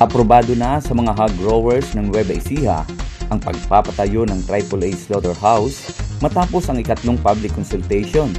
Aprobado na sa mga hog growers ng Nueva Ecija ang pagpapatayo ng AAA Slaughterhouse matapos ang ikatlong public consultation.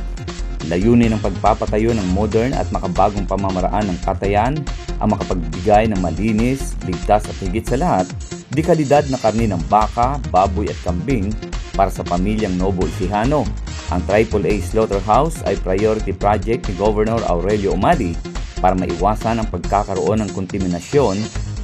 Layunin ng pagpapatayo ng modern at makabagong pamamaraan ng katayan ang makapagbigay ng malinis, ligtas at higit sa lahat, di kalidad na karni ng baka, baboy at kambing para sa pamilyang Novo Ecijano. Ang AAA Slaughterhouse ay priority project ni Governor Aurelio Umali para maiwasan ang pagkakaroon ng kontaminasyon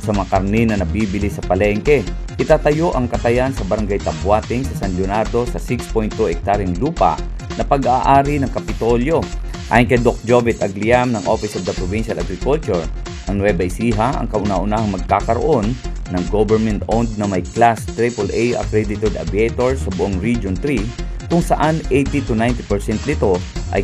sa mga karni na nabibili sa palengke. Itatayo ang katayan sa Barangay Tabuating sa San Leonardo sa 6.2 hektaryeng lupa na pag-aari ng Kapitolyo. Ayon kay Doc Jovet Agliam ng Office of the Provincial Agriculture, ang Nueva Ecija ang kauna-unahang magkakaroon ng government-owned na may Class AAA accredited aviator sa buong Region 3 kung saan 80 to 90% nito ay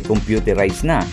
computerized na.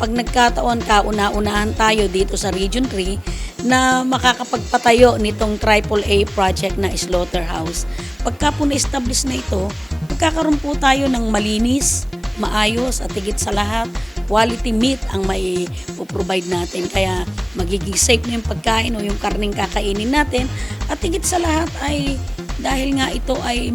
Pag nagkataon ka, una-unahan tayo dito sa Region 3 na makakapagpatayo nitong AAA project na slaughterhouse. Pagka po na-establish na ito, magkakaroon po tayo ng malinis, maayos at higit sa lahat, quality meat ang may provide natin. Kaya magiging safe na yung pagkain o yung karning kakainin natin. At higit sa lahat ay dahil nga ito ay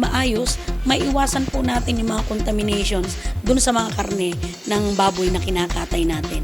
maayos, maiwasan po natin yung mga contaminations dun sa mga karne ng baboy na kinakatay natin.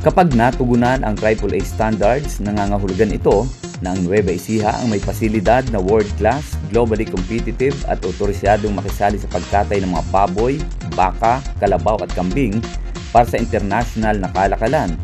Kapag natugunan ang AAA standards, nangangahulugan ito na ang Nueva Ecija ang may pasilidad na world-class, globally competitive at otorisyadong makisali sa pagkatay ng mga baboy, baka, kalabaw at kambing para sa international na kalakalan.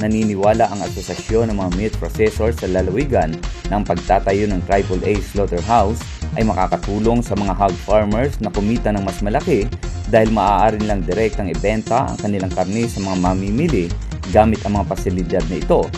Naniniwala ang Asosasyon ng mga Meat Processors sa lalawigan na ang pagtatayo ng AAA Slaughterhouse ay makakatulong sa mga hog farmers na kumita ng mas malaki dahil maaari nilang direktang ibenta ang kanilang karni sa mga mamimili gamit ang mga pasilidad na ito.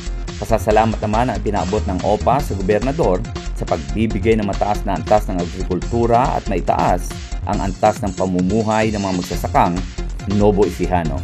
Pasasalamat naman ang pinaabot ng OPA sa gobernador sa pagbibigay ng mataas na antas ng agrikultura at maitaas ang antas ng pamumuhay ng mga magsasakang Novo Ecijano.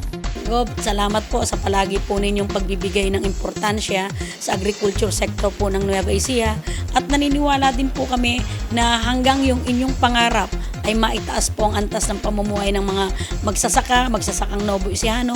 Gob, salamat po sa palagi po ninyong pagbibigay ng importansya sa agriculture sector po ng Nueva Ecija at naniniwala din po kami na hanggang yung inyong pangarap ay maitaas po ang antas ng pamumuhay ng mga magsasaka, magsasakang Novo Ecijano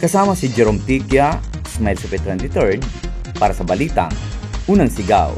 Kasama si Jerome Tikia, Smile Supetran III para sa Balitang Unang Sigaw